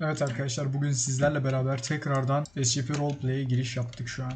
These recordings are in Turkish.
Evet arkadaşlar bugün sizlerle beraber tekrardan SCP Roleplay'e giriş yaptık şu an.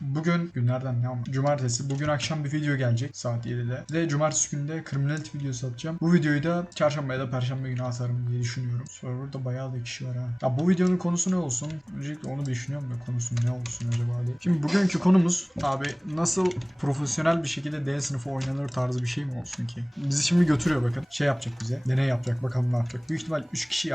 Bugün günlerden ne ama? Cumartesi. Bugün akşam bir video gelecek saat 7'de. Ve cumartesi günde Criminality videosu atacağım. Bu videoyu da çarşamba ya da perşembe günü atarım diye düşünüyorum. Serverda bayağı da kişi var ha. Ya bu videonun konusu ne olsun? Öncelikle onu düşünüyorum da konusu ne olsun acaba diye. Şimdi bugünkü konumuz abi nasıl profesyonel bir şekilde D sınıfı oynanır tarzı bir şey mi olsun ki? Bizi şimdi götürüyor bakın. Şey yapacak bize. Deney yapacak bakalım ne yapacak. Büyük ihtimal 3 kişiyi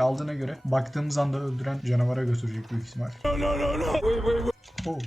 aldığına göre baktığımız anda öldüren canavara götürecek büyük ihtimal. Oh.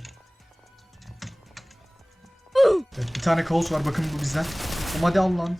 Evet, bir tane kaos var bakın bu bizden. Ama hadi al lan.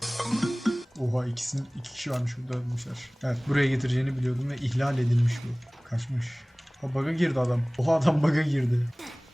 Oha ikisinin iki kişi varmış burada ölmüşler. Evet buraya getireceğini biliyordum ve ihlal edilmiş bu. Kaçmış. Ha bug'a girdi adam. Oha adam bug'a girdi.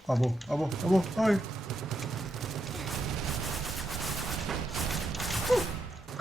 Abo abo abo ay.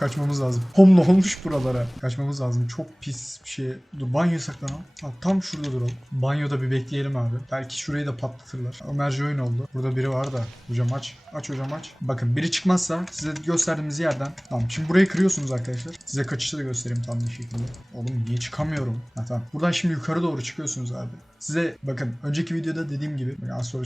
Kaçmamız lazım. Hom ne olmuş buralara? Kaçmamız lazım. Çok pis bir şey. Dur banyo saklanalım. Ha, tam şurada duralım. Banyoda bir bekleyelim abi. Belki şurayı da patlatırlar. Ömerci oyun oldu. Burada biri var da. Hocam aç. Aç hocam aç. Bakın biri çıkmazsa size gösterdiğimiz yerden. Tamam şimdi burayı kırıyorsunuz arkadaşlar. Size kaçışı da göstereyim tam bir şekilde. Oğlum niye çıkamıyorum? Ha tamam. Buradan şimdi yukarı doğru çıkıyorsunuz abi. Size bakın önceki videoda dediğim gibi bakın az sonra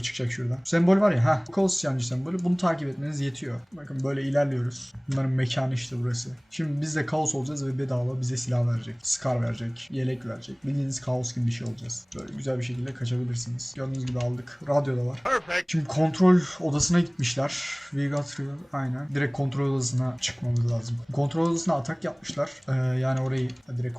çıkacak şuradan. Sembol var ya ha Coast yancı sembolü bunu takip etmeniz yetiyor. Bakın böyle ilerliyoruz. Bunların mekanı işte burası. Şimdi biz de kaos olacağız ve bedava bize silah verecek. Scar verecek. Yelek verecek. Bildiğiniz kaos gibi bir şey olacağız. Böyle güzel bir şekilde kaçabilirsiniz. Gördüğünüz gibi aldık. Radyo da var. Şimdi kontrol odasına gitmişler. We got real. Aynen. Direkt kontrol odasına çıkmamız lazım. Kontrol odasına atak yapmışlar. Ee, yani orayı direkt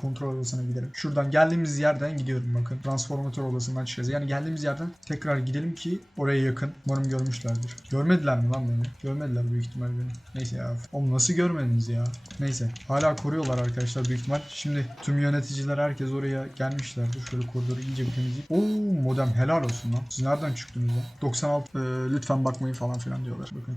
kontrol odasına gidelim. Şuradan geldiğimiz yerden gidiyorum bakın. Transformatör odasından çıkacağız. Yani geldiğimiz yerden tekrar gidelim ki oraya yakın. Umarım görmüşlerdir. Görmediler mi lan beni? Görmediler büyük ihtimal beni. Neyse ya. Oğlum nasıl görmediniz ya? Neyse. Hala koruyorlar arkadaşlar büyük ihtimal. Şimdi tüm yöneticiler herkes oraya gelmişlerdir. Şöyle koridoru iyice bir temizleyip. Oo modem helal olsun lan. Siz nereden çıktınız lan? 96 e, lütfen bakmayın falan filan diyorlar. Bakın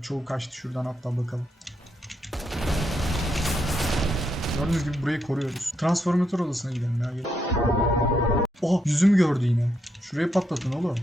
çoğu kaçtı şuradan hatta bakalım. Gördüğünüz gibi burayı koruyoruz. Transformatör odasına gidelim ya. Gel. Oha yüzümü gördü yine. Şurayı patlatın oğlum.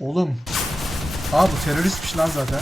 Oğlum. Aa bu teröristmiş lan zaten.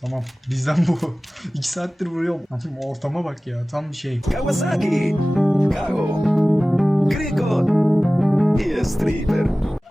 Tamam. Bizden bu. İki saattir vuruyor. Tamam, ortama bak ya. Tam bir şey. Kawasaki, Kago, Kriko y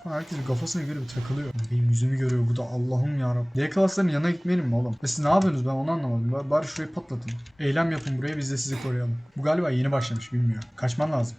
Stripper. Herkesin kafasına göre bir takılıyor. Benim yüzümü görüyor burada Allah'ım yarabbim. D klasların yanına gitmeyelim mi oğlum? Ve siz ne yapıyorsunuz ben onu anlamadım. Bari, bari şurayı patlatın. Eylem yapın buraya biz de sizi koruyalım. Bu galiba yeni başlamış bilmiyor. Kaçman lazım.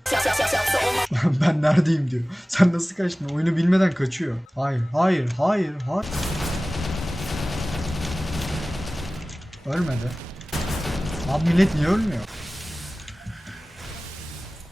ben neredeyim diyor. Sen nasıl kaçtın? Oyunu bilmeden kaçıyor. Hayır, hayır, hayır, hayır. Ölmedi. Abi millet niye ölmüyor?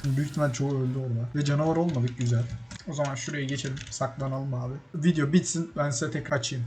Büyük ihtimal çoğu öldü orada. Ve canavar olmadık güzel. O zaman şuraya geçelim. Saklanalım abi. Video bitsin ben size tek açayım.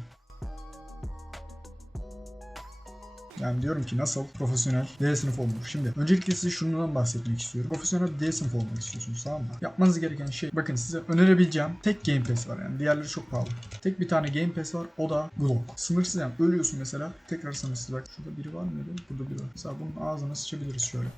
Yani diyorum ki nasıl profesyonel D sınıf olunur. Şimdi öncelikle size şundan bahsetmek istiyorum. Profesyonel D sınıf olmak istiyorsunuz tamam mı? Yapmanız gereken şey bakın size önerebileceğim tek Game Pass var yani diğerleri çok pahalı. Tek bir tane Game Pass var o da Glock. Sınırsız yani ölüyorsun mesela tekrar sınırsız bak şurada biri var mı? Burada biri var. Mesela bunun ağzına sıçabiliriz şöyle.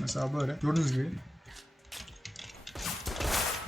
Mesela böyle gördüğünüz gibi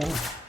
Oh.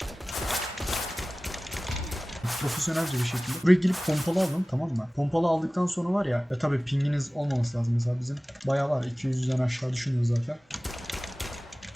Profesyonelce bir şekilde. Buraya gelip pompalı alın tamam mı? Pompalı aldıktan sonra var ya, ya tabii pinginiz olmaması lazım mesela bizim. Bayağı var 200'den aşağı düşünüyor zaten.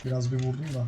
Biraz bir vurdum da.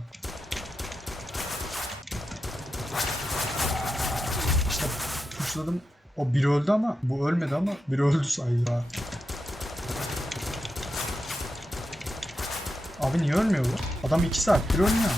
İşte pushladım. O biri öldü ama bu ölmedi ama biri öldü sayılır ha. Abi niye ölmüyor bu? Adam 2 saattir ölmüyor.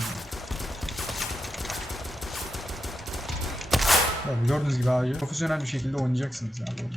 Tabii gördüğünüz gibi abi profesyonel bir şekilde oynayacaksınız bunu.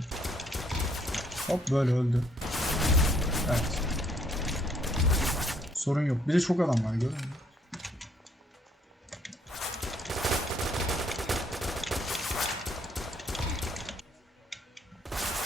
Hop böyle öldü. Evet. Sorun yok. Bir de çok adam var gördün mü?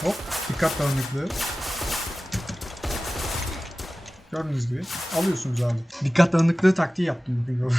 Hop dikkat dağınıklığı. Gördüğünüz gibi alıyorsunuz abi. Dikkat dağınıklığı taktiği yaptım bugün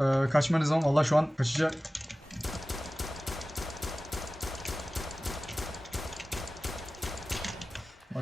ee, kaçmanız zaman valla şu an kaçacak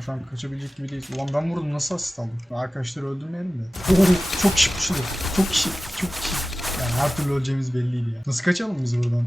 Ama şu an kaçabilecek gibi değil. Ulan ben vurdum nasıl asist aldım? Arkadaşları öldürmeyelim de. Oo, çok kişi pushladı. Çok kişi. Çok kişi. Yani her türlü öleceğimiz belliydi ya. Nasıl kaçalım biz buradan?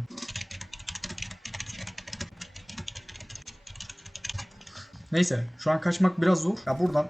Neyse şu an kaçmak biraz zor. Ya buradan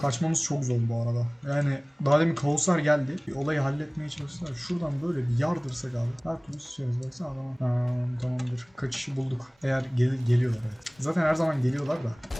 kaçmamız çok zor bu arada. Yani daha demin kaoslar geldi. Bir olayı halletmeye çalıştılar. Şuradan böyle bir yardırsak abi. Her türlü susuyoruz. Baksana adama. Ha, tamamdır. Kaçışı bulduk. Eğer gel geliyorlar evet. Zaten her zaman geliyorlar da.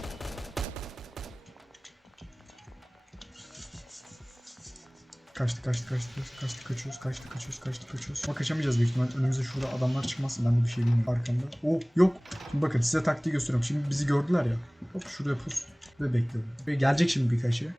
Kaçtı kaçtı kaçtı kaçtı kaçıyoruz kaçtı kaçıyoruz kaçtı kaçıyoruz. Ama kaçamayacağız büyük ihtimal. Önümüzde şurada adamlar çıkmazsa ben de bir şey bilmiyorum arkamda. Oh yok. Şimdi bakın size taktiği gösteriyorum. Şimdi bizi gördüler ya. Hop şuraya pus ve bekliyorum. Ve gelecek şimdi birkaçı.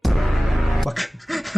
Bak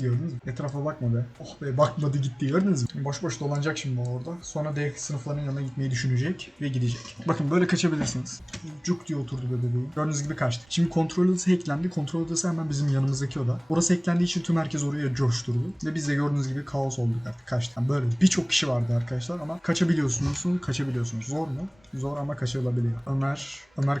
gördünüz mü? Etrafa bakma be. Oh be bakmadı gitti gördünüz mü? Boş boş dolanacak şimdi orada. Sonra D sınıflarının yanına gitmeyi düşünecek ve gidecek. Bakın böyle kaçabilirsiniz. Cuk diye oturdu be bebeğim. Gördüğünüz gibi kaçtı. Şimdi kontrol odası hacklendi. Kontrol odası hemen bizim yanımızdaki oda. Orası hacklendiği için tüm herkes oraya coşturdu. Ve biz de gördüğünüz gibi kaos olduk artık kaçtık. Yani böyle birçok kişi vardı arkadaşlar ama kaçabiliyorsunuz. Kaçabiliyorsunuz. Zor mu? Zor ama kaçılabiliyor. Ömer, Ömer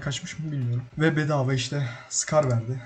kaçmış mı bilmiyorum. Ve bedava işte Scar verdi.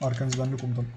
Arkanız bende komutanım.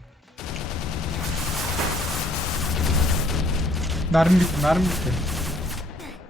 Mermi bitti, mermi bitti.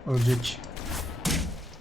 Ölecek.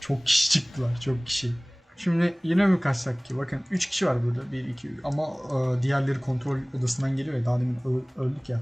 Çok kişi çıktılar, çok kişi. Şimdi yine mi kaçsak ki? Bakın 3 kişi var burada. 1, 2, ama e, diğerleri kontrol odasından geliyor ya. Daha demin öldük ya.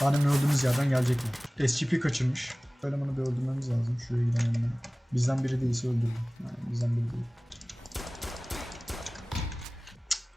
Daha demin öldüğümüz yerden gelecekler. SCP kaçırmış. Elemanı bir öldürmemiz lazım. Şuraya gidelim hemen. Bizden biri değilse öldürürüm. Yani bizden biri değil.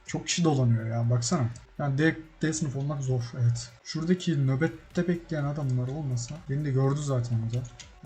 Çok kişi dolanıyor ya baksana. Yani D, D sınıf olmak zor evet. Şuradaki nöbette bekleyen adamlar olmasa beni de gördü zaten o.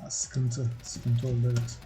Ya sıkıntı. Sıkıntı oldu evet.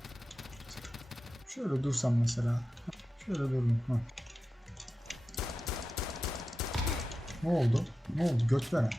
Şöyle dursam mesela. Şöyle durdum. Ha. Ne oldu? Ne oldu? Göt veren.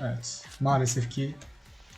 Evet. Maalesef ki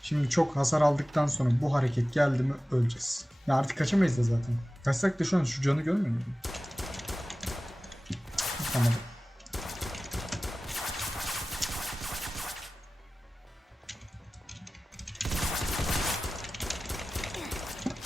Şimdi çok hasar aldıktan sonra bu hareket geldi mi öleceğiz. Ya artık kaçamayız da zaten. Kaçsak da şu an şu canı görmüyor musun? Tamam.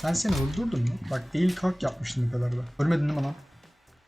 Ben seni öldürdüm mü? Bak eğil kalk yapmıştım bu kadar da. Ölmedin değil mi lan?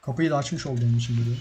Kapıyı da açmış olduğum için böyle.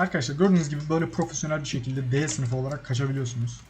Arkadaşlar gördüğünüz gibi böyle profesyonel bir şekilde D sınıfı olarak kaçabiliyorsunuz.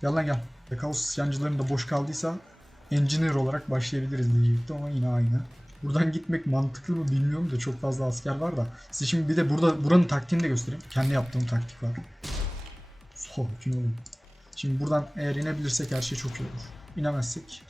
Gel lan gel. Ve Kaos yancıların da boş kaldıysa Engineer olarak başlayabiliriz diyecektim ama yine aynı. Buradan gitmek mantıklı mı bilmiyorum da çok fazla asker var da. Size şimdi bir de burada buranın taktiğini de göstereyim. Kendi yaptığım taktik var. Sakin olun. Şimdi buradan eğer inebilirsek her şey çok iyi olur. İnemezsek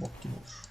bok gibi olur.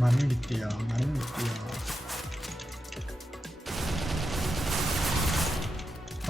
Mermim bitti ya. Mermim bitti ya.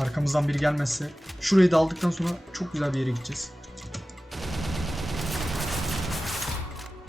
Arkamızdan biri gelmezse şurayı da aldıktan sonra çok güzel bir yere gideceğiz.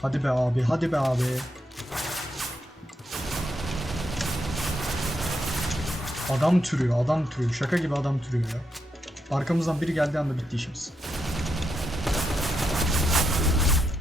Hadi be abi, hadi be abi. Adam türüyor, adam türüyor. Şaka gibi adam türüyor ya. Arkamızdan biri geldiği anda bitti işimiz.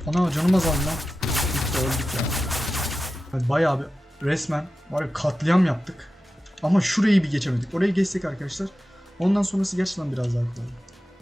Ana canım azaldı lan. Bitti öldük ya. Yani bayağı bir resmen var ya katliam yaptık. Ama şurayı bir geçemedik. Orayı geçsek arkadaşlar. Ondan sonrası gerçekten biraz daha kolay.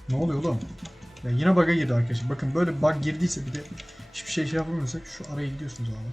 Ne oluyor oğlum? Ya yine bug'a girdi arkadaşlar. Bakın böyle bug girdiyse bir de hiçbir şey şey yapamıyorsak şu araya gidiyorsunuz abi.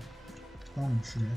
Tamam mı şuraya?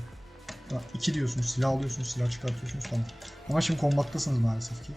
Tamam, iki diyorsunuz, silah alıyorsunuz, silah çıkartıyorsunuz tamam. Ama şimdi kombattasınız maalesef ki.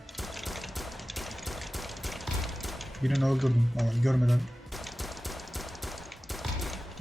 Birini öldürdüm vallahi görmeden.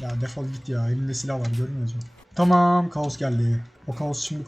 Ya defol git ya, elinde silah var görmüyoruz mu? Tamam, kaos geldi. O kaos şimdi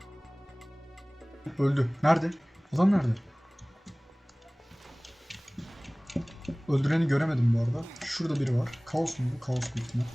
öldü. Nerede? Adam nerede? Öldüreni göremedim bu arada. Şurada biri var. Kaos mu bu? Kaos büyük ihtimal.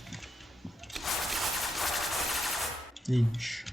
Değilmiş.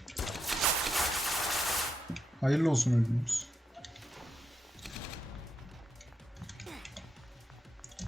Hayırlı olsun öldüğümüz.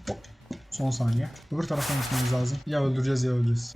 Hop. Son saniye. Öbür taraftan gitmemiz lazım. Ya öldüreceğiz ya öleceğiz.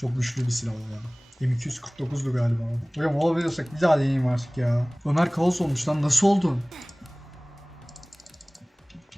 Çok güçlü bir silah o ya. M249'du galiba. Hocam olabiliyorsak bir daha deneyeyim artık ya. Ömer kaos olmuş lan nasıl oldu?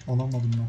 Alamadım lan.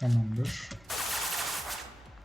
Tamamdır.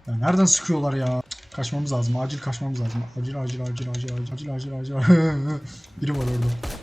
Ya nereden sıkıyorlar ya? Kaçmamız lazım. Acil kaçmamız lazım. Acil acil acil acil acil acil acil acil. Biri var orada.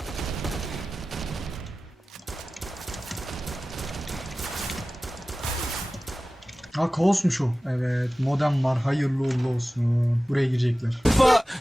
Ha kaosmuş o. Evet modem var hayırlı uğurlu olsun. Buraya girecekler.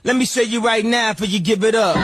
Let me show you right now before you give it up.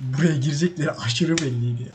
Buraya girecekleri aşırı belliydi.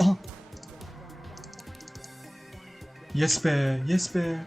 Aha. Yes be, yes be.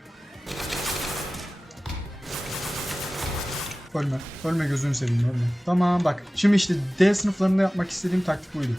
Ölme, ölme gözünü seveyim ölme. Tamam bak, şimdi işte D sınıflarında yapmak istediğim taktik buydu.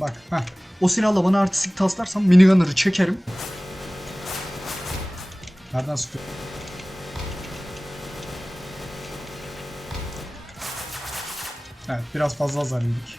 Bak, ha. O silahla bana artistik taslarsam minigunner'ı çekerim. Nereden sıkıyor? Evet biraz fazla azar yedik.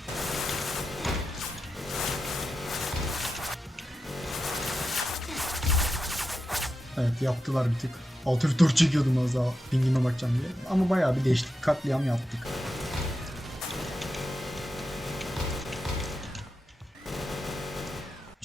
Evet yaptılar bir tık. 6 4 çekiyordum az daha pingime bakacağım diye. Ama bayağı bir değiştik. Katliam yaptık.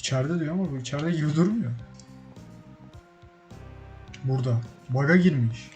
İçeride diyor ama bu içeride gibi durmuyor. Burada. Baga girmiş.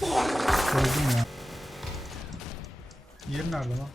Koydum ya. Yer nerede lan?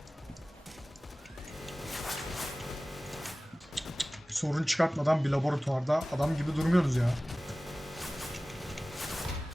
Sorun çıkartmadan bir laboratuvarda adam gibi durmuyoruz ya.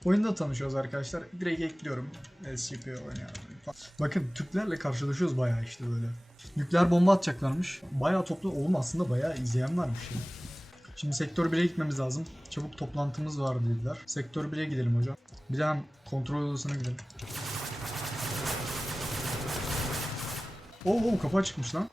Oyunda tanışıyoruz arkadaşlar. Direkt ekliyorum. SCP oynayalım. Bakın Türklerle karşılaşıyoruz bayağı işte böyle. Nükleer bomba atacaklarmış. Bayağı toplu. Oğlum aslında bayağı izleyen varmış ya. Şimdi sektör 1'e gitmemiz lazım. Çabuk toplantımız var dediler. Sektör 1'e gidelim hocam. Bir de hem kontrol odasına gidelim. Oo, oo kapı açıkmış lan.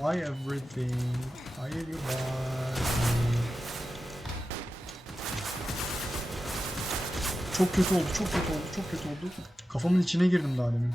Why everything? Why are Çok kötü oldu, çok kötü oldu, çok kötü oldu. Kafamın içine girdim daha demin.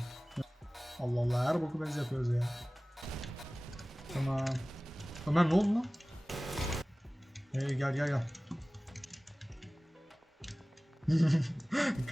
Allah Allah her boku bez yapıyoruz ya. Tamam. Ömer ne oldu lan? Hey gel gel gel.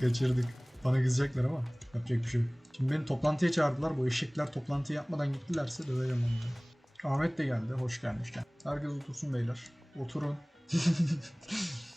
Kaçırdık. Bana kızacaklar ama yapacak bir şey yok. Şimdi beni toplantıya çağırdılar. Bu eşekler toplantı yapmadan gittilerse döveceğim onları. Ahmet de geldi. Hoş gelmişken. Herkes otursun beyler. Oturun.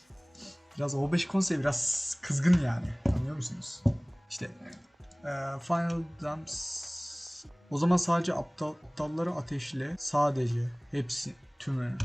biraz O5 konseyi biraz kızgın yani. Anlıyor musunuz? İşte eee, Final Dumps o zaman sadece aptal, aptalları ateşle. Sadece. Hepsi. Tümünü.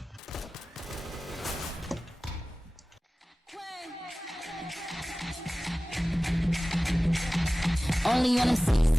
Only on them